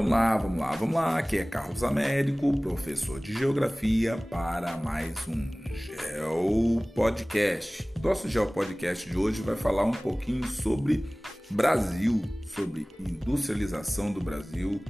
Vamos lá, vamos lá, vamos lá. Aqui é Carlos Américo, professor de Geografia, para mais um Geo Podcast. Nosso Geo Podcast de hoje vai falar um pouquinho sobre Brasil, sobre industrialização do Brasil,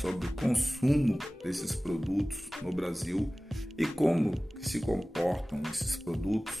sobre o consumo desses produtos no Brasil e como se comportam esses produtos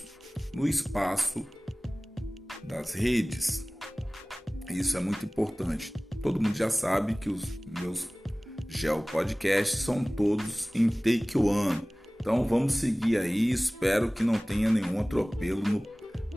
no espaço das redes. Isso é muito importante todo mundo já sabe que os meus Geo Podcasts são todos em Take One. Então vamos seguir aí, espero que não tenha nenhum atropelo no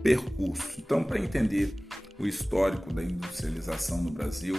percurso. Então, para entender o histórico da industrialização no Brasil,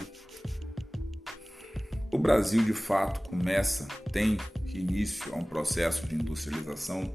o Brasil de fato começa, tem início a um processo de industrialização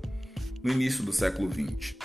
no início do século XX.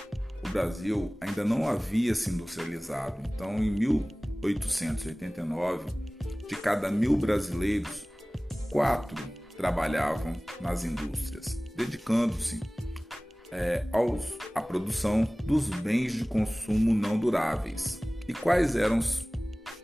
O Brasil ainda não havia se industrializado, então em 1889, de cada mil brasileiros, quatro trabalhavam nas indústrias, dedicando-se é, à produção dos bens de consumo não duráveis. E quais eram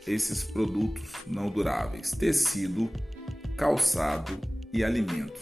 esses produtos não duráveis? Tecido, calçado e alimentos.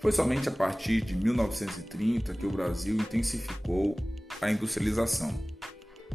Foi somente a partir de 1930 que o Brasil intensificou a industrialização.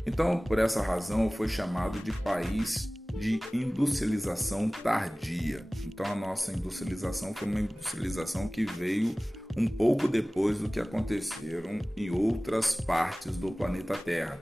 Então, por essa razão, foi chamado de país de industrialização tardia. Então, a nossa industrialização foi uma industrialização que veio um pouco depois do que aconteceram em outras partes do planeta Terra.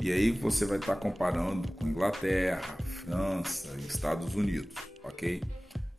E aí você vai estar comparando com Inglaterra, França Estados Unidos, ok?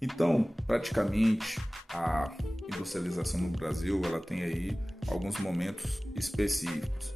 Então, praticamente a industrialização no Brasil ela tem aí alguns momentos específicos.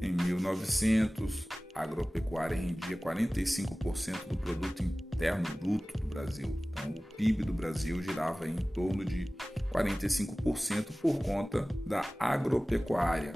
Em 1900, a agropecuária rendia 45% do produto interno bruto do Brasil. Então, o PIB do Brasil girava em torno de 45% por conta da agropecuária.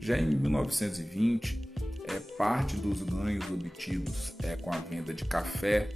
Já em 1920, é, parte dos ganhos obtidos é, com a venda de café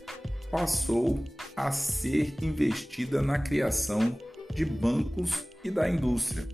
passou a ser investida na criação de bancos e da indústria.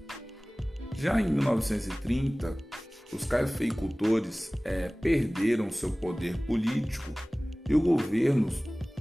Já em 1930, os cafeicultores é, perderam seu poder político e o governo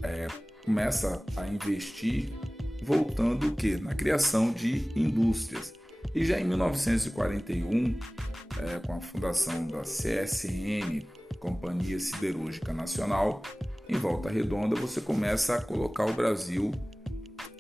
é, começa a investir voltando o que na criação de indústrias. E já em 1941 é, com a fundação da CSN Companhia Siderúrgica Nacional em Volta Redonda você começa a colocar o Brasil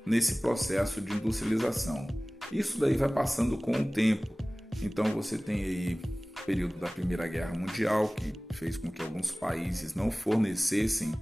nesse processo de industrialização. Isso daí vai passando com o tempo. Então você tem aí período da Primeira Guerra Mundial, que fez com que alguns países não fornecessem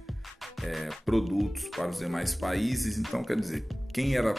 é, produtos para os demais países. Então, quer dizer, quem era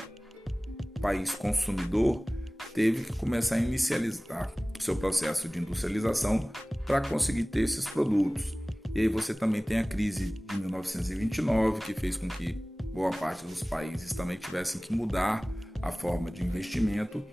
país consumidor teve que começar a inicializar seu processo de industrialização para conseguir ter esses produtos. E aí você também tem a crise de 1929, que fez com que boa parte dos países também tivessem que mudar a forma de investimento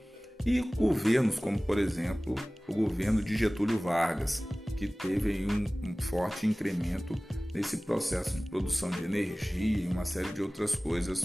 e governos como, por exemplo, o governo de Getúlio Vargas, que teve um, um forte incremento nesse processo de produção de energia e uma série de outras coisas,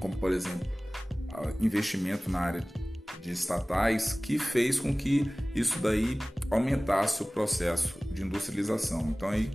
como, por exemplo, investimento na área de estatais, que fez com que isso daí aumentasse o processo de industrialização. Então, aí,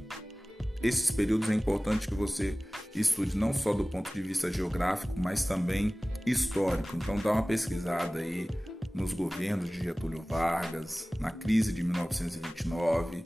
esses períodos é importante que você estude não só do ponto de vista geográfico, mas também histórico. Então dá uma pesquisada aí nos governos de Getúlio Vargas, na crise de 1929,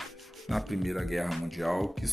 na Primeira Guerra Mundial, que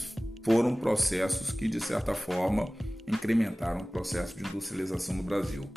foram processos que de certa forma incrementaram o processo de industrialização no Brasil.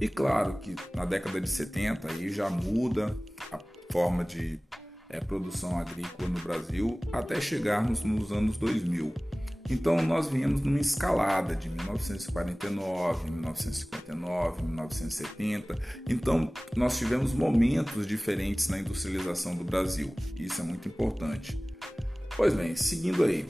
E claro que na década de 70 aí já muda a forma de é, produção agrícola no Brasil até chegarmos nos anos 2000. Então nós viemos numa escalada de 1949, 1959, 1970. Então nós tivemos momentos diferentes na industrialização do Brasil. Isso é muito importante. Pois bem, seguindo aí,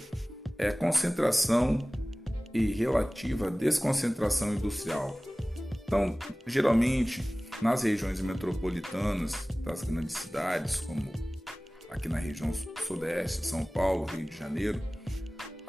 é concentração e relativa desconcentração industrial. Então, geralmente nas regiões metropolitanas das grandes cidades, como aqui na região sudeste, São Paulo, Rio de Janeiro,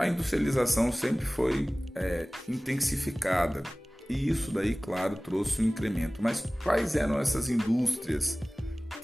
a industrialização sempre foi é, intensificada e isso daí, claro, trouxe um incremento. Mas quais eram essas indústrias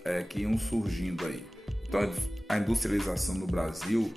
é, que iam surgindo aí? Então, a industrialização no Brasil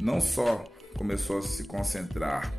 não só começou a se concentrar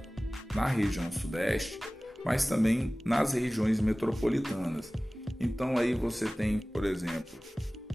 na região sudeste, mas também nas regiões metropolitanas. Então aí você tem, por exemplo,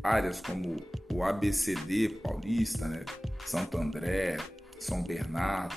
áreas como o ABCD paulista, né? Santo André, São Bernardo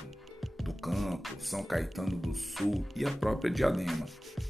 do Campo, São Caetano do Sul e a própria Diadema.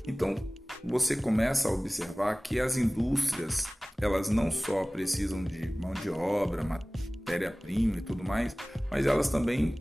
Então você começa a observar que as indústrias elas não só precisam de mão de obra, matéria-prima e tudo mais, mas elas também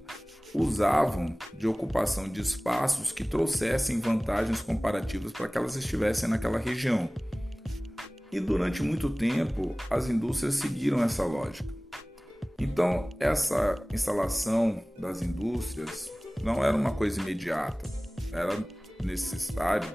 usavam de ocupação de espaços que trouxessem vantagens comparativas para que elas estivessem naquela região. E durante muito tempo, as indústrias seguiram essa lógica. Então, essa instalação das indústrias não era uma coisa imediata, era necessário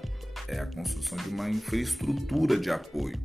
é, a construção de uma infraestrutura de apoio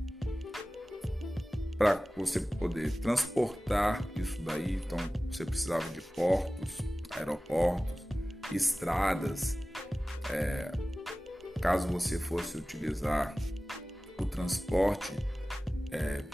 para você poder transportar isso daí. Então, você precisava de portos, aeroportos, estradas. É, caso você fosse utilizar o transporte é,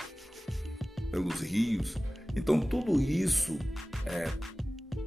pelos rios. Então, tudo isso é,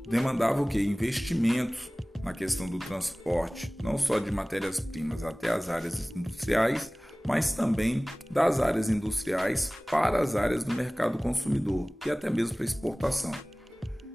demandava o que? Investimentos na questão do transporte, não só de matérias-primas até as áreas industriais, mas também das áreas industriais para as áreas do mercado consumidor e até mesmo para exportação.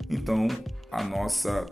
Então, a nossa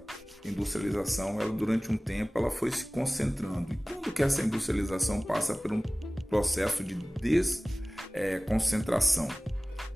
industrialização, ela durante um tempo, ela foi se concentrando. E quando que essa industrialização passa por um processo de desconcentração? É,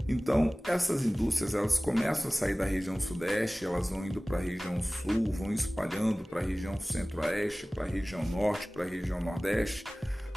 então, essas indústrias elas começam a sair da região sudeste, elas vão indo para a região sul, vão espalhando para a região centro-oeste, para a região norte, para a região nordeste,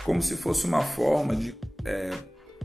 como se fosse uma forma de é,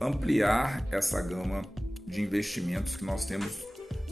ampliar essa gama de investimentos que nós temos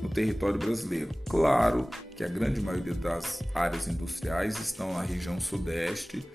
no território brasileiro. Claro que a grande maioria das áreas industriais estão na região sudeste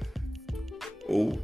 ou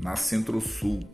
na centro-sul,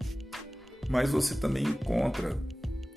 mas você também encontra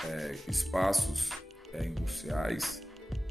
é, espaços é, industriais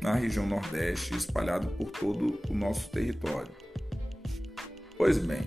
na região Nordeste, espalhado por todo o nosso território. Pois bem,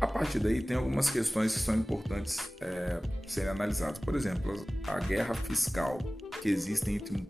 a partir daí tem algumas questões que são importantes é, serem analisadas. Por exemplo, a guerra fiscal que existe entre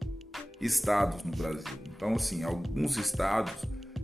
estados no Brasil. Então, assim, alguns estados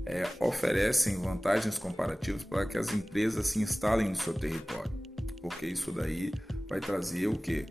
é, oferecem vantagens comparativas para que as empresas se instalem no seu território, porque isso daí vai trazer o que?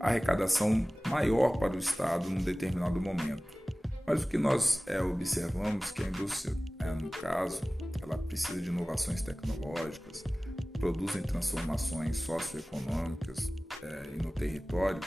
Arrecadação maior para o Estado num determinado momento. Mas o que nós é, observamos que a indústria, é, no caso, ela precisa de inovações tecnológicas, produzem transformações socioeconômicas é, e no território,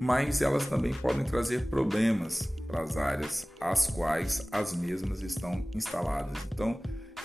mas elas também podem trazer problemas para as áreas às quais as mesmas estão instaladas. Então,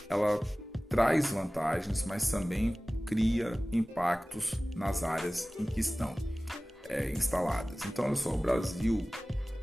ela traz vantagens, mas também cria impactos nas áreas em que estão é, instaladas. Então, olha só, o Brasil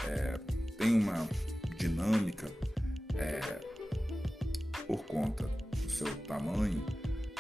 é, tem uma dinâmica é, por conta do seu tamanho,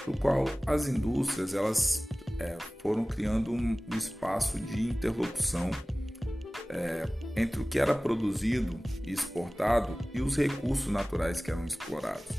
do qual as indústrias elas é, foram criando um, espaço de interlocução é, entre o que era produzido e exportado e os recursos naturais que eram explorados.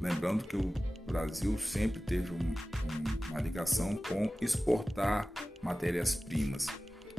Lembrando que o Brasil sempre teve um, um, uma ligação com exportar matérias-primas.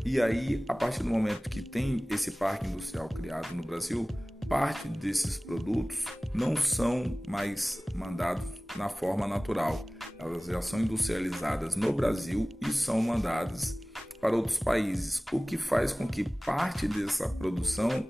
E aí, a partir do momento que tem esse parque industrial criado no Brasil, parte desses produtos não são mais mandados na forma natural. Elas já são industrializadas no Brasil e são mandadas para outros países, o que faz com que parte dessa produção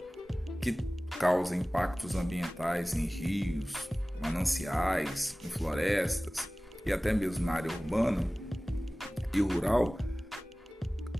que causa impactos ambientais em rios, mananciais, em florestas e até mesmo na área urbana e rural,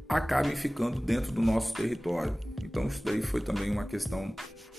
acabem ficando dentro do nosso território. Então, isso daí foi também uma questão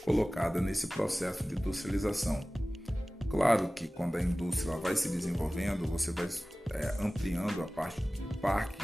colocada nesse processo de industrialização. Claro que quando a indústria vai se desenvolvendo, você vai é, ampliando a parte do parque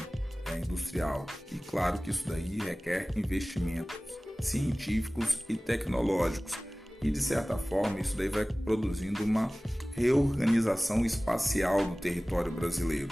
é, industrial. E claro que isso daí requer investimentos científicos e tecnológicos. E de certa forma, isso daí vai produzindo uma reorganização espacial do território brasileiro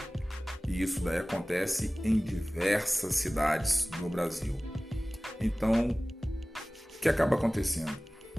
e isso daí acontece em diversas cidades no Brasil. Então, o que acaba acontecendo?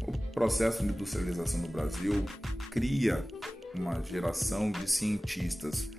O processo de industrialização no Brasil cria uma geração de cientistas,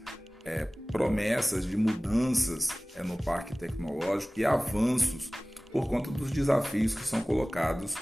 é, promessas de mudanças é, no parque tecnológico e avanços por conta dos desafios que são colocados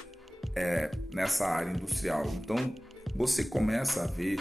é, nessa área industrial. Então, você começa a ver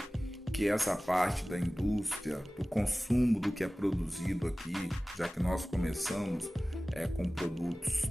que essa parte da indústria, do consumo do que é produzido aqui, já que nós começamos é, com produtos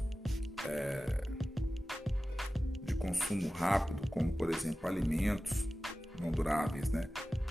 é, de consumo rápido, como por exemplo alimentos não duráveis, né?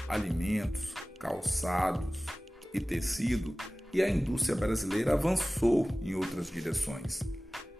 alimentos, calçados e tecido, e a indústria brasileira avançou em outras direções.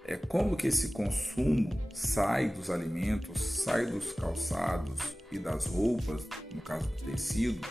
É como que esse consumo sai dos alimentos, sai dos calçados e das roupas, no caso do tecido,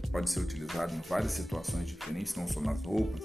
que pode ser utilizado em várias situações diferentes, não só nas roupas,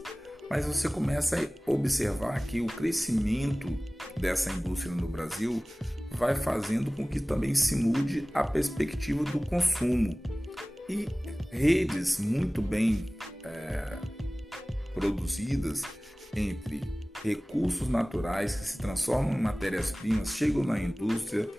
mas você começa a observar que o crescimento dessa indústria no Brasil vai fazendo com que também se mude a perspectiva do consumo. E redes muito bem é, produzidas entre recursos naturais que se transformam em matérias-primas, chegam na indústria,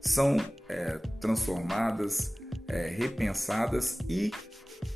são é, transformadas, é, repensadas e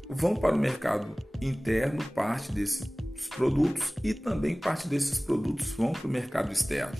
vão para o mercado interno parte desses produtos e também parte desses produtos vão para o mercado externo.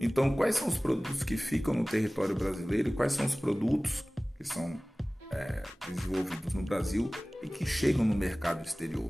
Então, quais são os produtos que ficam no território brasileiro e quais são os produtos que são é, desenvolvidos no Brasil e que chegam no mercado exterior?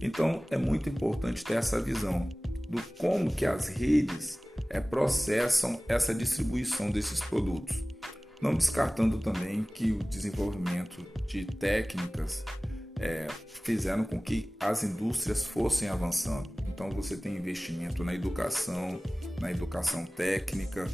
Então, é muito importante ter essa visão do como que as redes é, processam essa distribuição desses produtos. Não descartando também que o desenvolvimento de técnicas é, fizeram com que as indústrias fossem avançando. Então você tem investimento na educação, na educação técnica,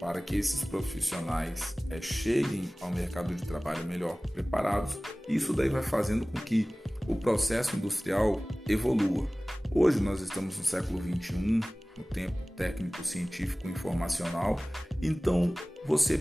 para que esses profissionais é, cheguem ao mercado de trabalho melhor preparados. Isso daí vai fazendo com que o processo industrial evolua. Hoje nós estamos no século 21, no tempo técnico, científico, informacional. Então você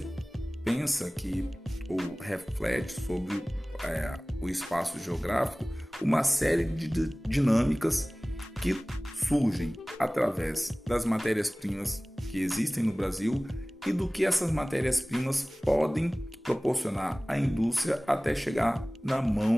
pensa que ou reflete sobre é, o espaço geográfico uma série de dinâmicas que surgem através das matérias-primas que existem no Brasil e do que essas matérias-primas podem proporcionar à indústria até chegar na mão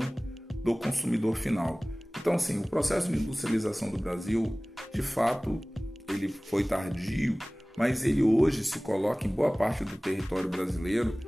do consumidor final. Então, assim, o processo de industrialização do Brasil, de fato, ele foi tardio, mas ele hoje se coloca em boa parte do território brasileiro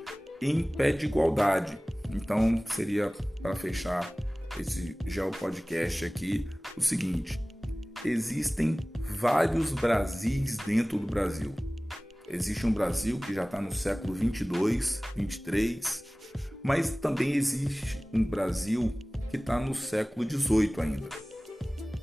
em pé de igualdade. Então, seria para fechar esse Geopodcast aqui o seguinte: existem vários Brasis dentro do Brasil. Existe um Brasil que já está no século 22, 23, mas também existe um Brasil que está no século 18 ainda.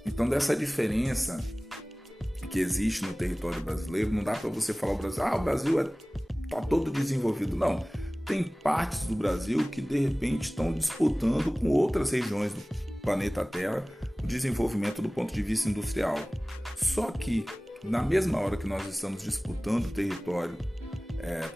Então, dessa diferença que existe no território brasileiro, não dá para você falar o Brasil, ah, o Brasil é, tá todo desenvolvido. Não tem partes do Brasil que de repente estão disputando com outras regiões do planeta Terra o desenvolvimento do ponto de vista industrial. Só que na mesma hora que nós estamos disputando território é,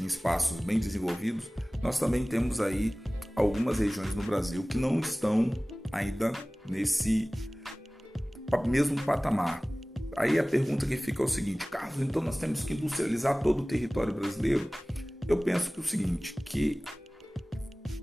em espaços bem desenvolvidos, nós também temos aí algumas regiões no Brasil que não estão ainda nesse mesmo patamar. Aí a pergunta que fica é o seguinte, Carlos, então nós temos que industrializar todo o território brasileiro? Eu penso que o seguinte, que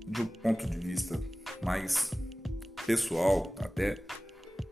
de um ponto de vista mais pessoal até,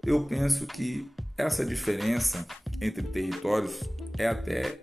eu penso que essa diferença entre territórios é até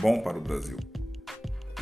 bom para o Brasil.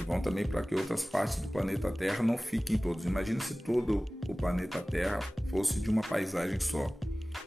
Bom também para que outras partes do planeta Terra não fiquem todos. Imagina se todo o planeta Terra fosse de uma paisagem só,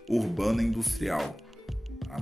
urbana e industrial. A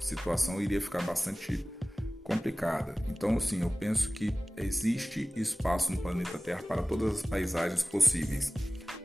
situação iria ficar bastante complicada. Então, assim, eu penso que existe espaço no planeta Terra para todas as paisagens possíveis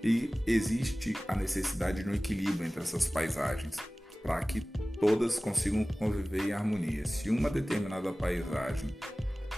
e existe a necessidade de um equilíbrio entre essas paisagens para que todas consigam conviver em harmonia. Se uma determinada paisagem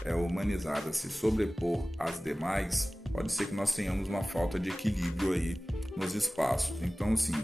é humanizada se sobrepor às demais, pode ser que nós tenhamos uma falta de equilíbrio aí nos espaços. Então, assim,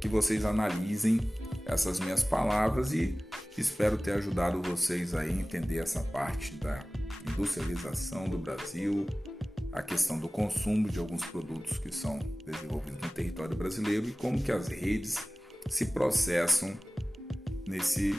que vocês analisem essas minhas palavras e espero ter ajudado vocês a entender essa parte da industrialização do Brasil, a questão do consumo de alguns produtos que são desenvolvidos no território brasileiro e como que as redes se processam nesse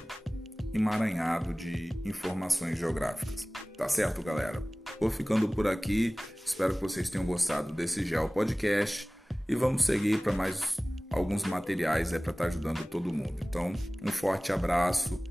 emaranhado de informações geográficas. Tá certo, galera? Vou ficando por aqui. Espero que vocês tenham gostado desse Geo Podcast e vamos seguir para mais alguns materiais é para estar tá ajudando todo mundo. Então, um forte abraço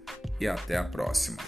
e até a próxima.